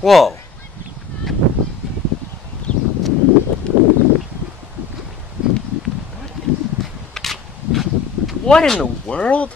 Whoa. What in the world?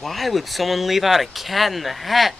Why would someone leave out a cat in the hat?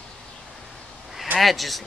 Hat just...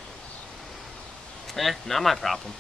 Eh, not my problem.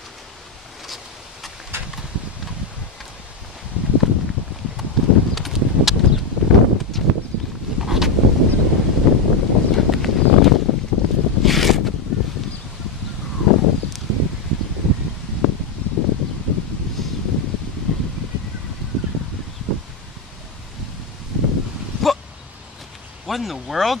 What in the world?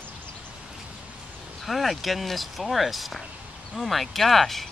How did I get in this forest? Oh my gosh.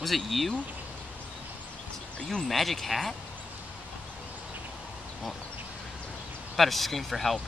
Was it you? Are you magic hat? Well, better scream for help.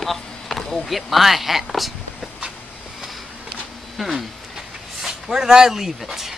Oh, go get my hat. Hmm. Where did I leave it?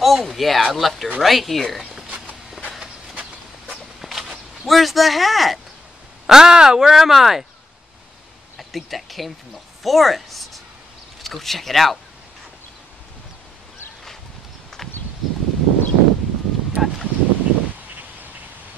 Oh, yeah, I left it right here. Where's the hat? Ah, where am I? I think that came from the forest. Let's go check it out.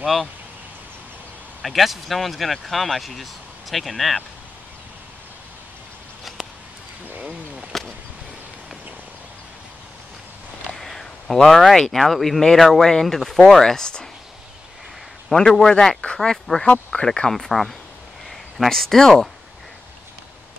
Well, I guess if no one's gonna come, I should just take a nap. Well, alright, now that we've made our way into the forest, wonder where that cry for help could have come from. And I still,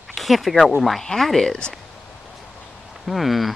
I can't figure out where my hat is. Hmm.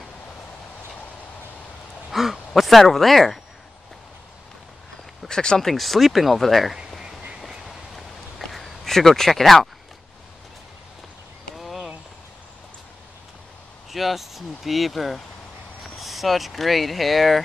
What's that over there? Looks like something's sleeping over there. Should go check it out. Oh, Justin Bieber. Such great hair.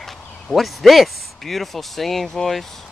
What is this? Beautiful singing voice.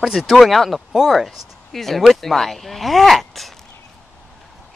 What is it doing out in the forest? He's and with my hat.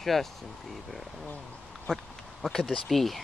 Justin Bieber. Oh. What could this be?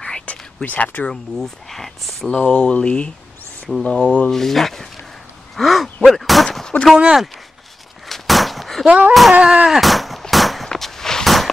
Alright, we just have to remove the hat slowly. Slowly. what what's what's going on? Ah!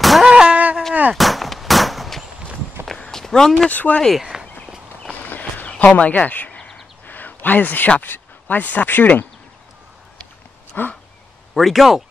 Ah! Run this way. Oh my gosh. Why is the shop why is it stop shooting? Where'd he go?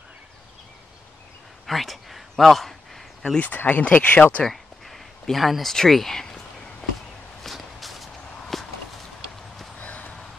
Alright, well, at least I can take shelter behind this tree.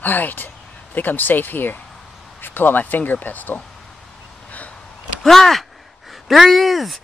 Alright, I think I'm safe here. I Should pull out my finger pistol. Ah! There he is!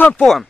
Run for him!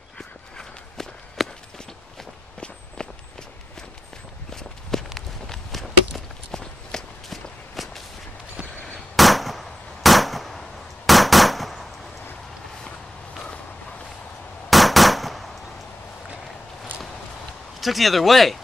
Took the other way.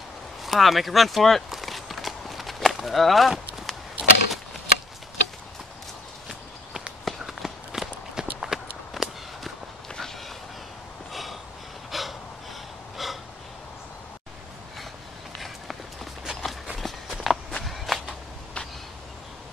Ah, make a run for it. Ah.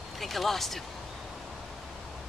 I think I lost him.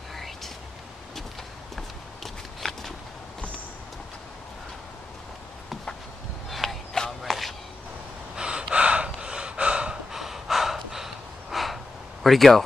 Alright. Alright, now I'm ready. Where'd he go?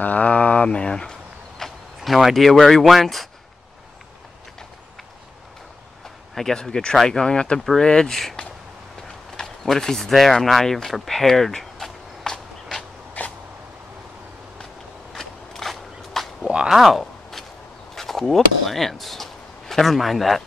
Ah, man. No idea where he went. I guess we could try going up the bridge. What if he's there? I'm not even prepared. Wow. Cool plans. Never mind that.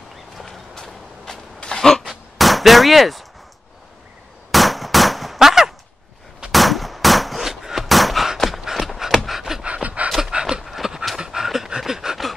there he is!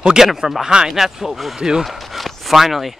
We'll get him from behind. That's what we'll do. Finally,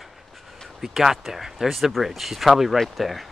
we got there. There's the bridge. He's probably right there.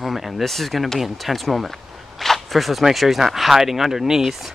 Oh man, this is gonna be an intense moment. First, let's make sure he's not hiding underneath.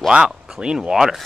Wow, clean water.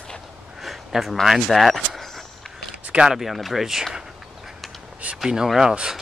Never mind that. It's gotta be on the bridge. Should be nowhere else.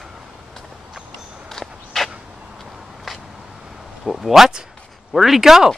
What? Where did he go?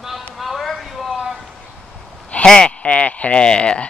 Come out, come out, wherever you are. Heh heh heh.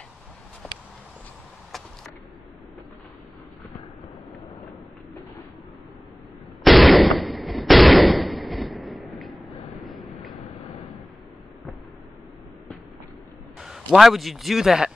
Why would you do that?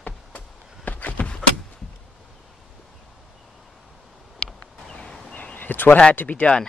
It's what had to be done.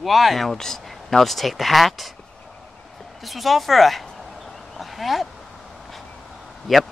Why? Now we'll just now we'll just take the hat. This was all for a, a hat? Yep.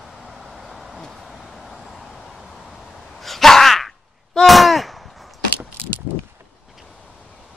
Ha! Ah!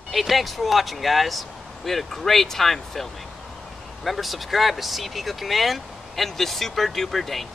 Hey, thanks for watching, guys. We had a great time filming. Remember to subscribe to CP Cookie Man. And the super duper dangler.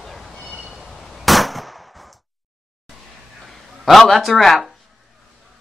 Well, that's a wrap.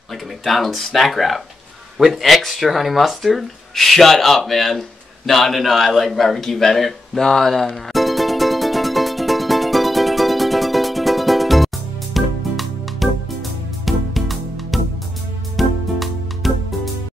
Like a McDonald's snack wrap. With extra honey mustard? Shut up, man. No, no, no, I like barbecue better. No, no, no.